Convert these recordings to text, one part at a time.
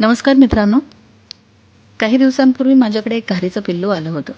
नमस्कार मित्रांनो. काही दिवसांपूर्वी माझ्याकडे एक घारीचं पिल्लू आलं होतं.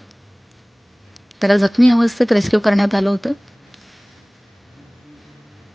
त्याला जखमी अवस्थेत रेस्क्यू करण्यात आलं होतं.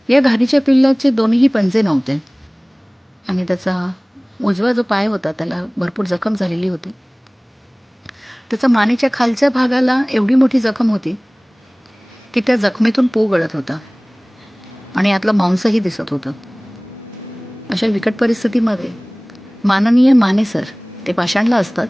या घारीच्या पिल्लाचे दोन्हीही पंजे नव्हते. आणि त्याचा उजवा जो पाय होता त्याला भरपूर जखम झालेली होती. त्याचा मानेच्या खालच्या भागाला एवढी मोठी जखम होती की त्या जखमेतून पू गळत होता. आणि यातलं मांसही दिसत होतं. अशा विकट परिस्थितीमध्ये माननीय माने सर ते पाषाणला असतात.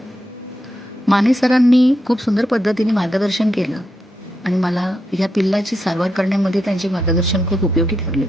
माने सरांनी खूप सुंदर पद्धतीने मार्गदर्शन केलं आणि मला ह्या पिल्लाची सारवार करण्यामध्ये त्यांचे मार्गदर्शन खूप उपयोगी ठरले.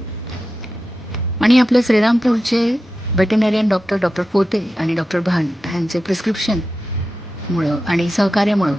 आणि आपल्या श्रीरामपूरचे वेटेनरियन डॉक्टर डॉक्टर पोते आणि डॉक्टर भान यांचे प्रिस्क्रिप्शनमुळं आणि सहकार्यामुळं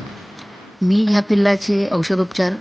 मी ह्या पिल्लाचे औषधोपचार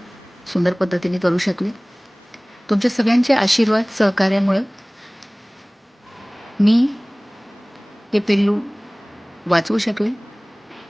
सुंदर पद्धतीने करू शकले. तुमच्या सगळ्यांचे आशीर्वाद सहकार्यामुळं मी हे पिल्लू वाचवू शकले.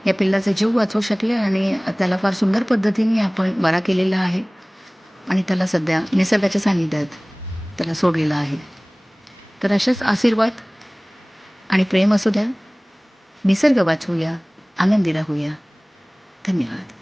या पिल्लाचा जीव वाचवू शकले आणि त्याला फार सुंदर पद्धतीने आपण बरा केलेला आहे. आणि त्याला सध्या निसर्गाच्या सान्निध्यात त्याला सोडलेलं आहे. तर अशाच आशीर्वाद आणि प्रेम असू द्या. निसर्ग वाचवूया आनंदी राहूया. धन्यवाद.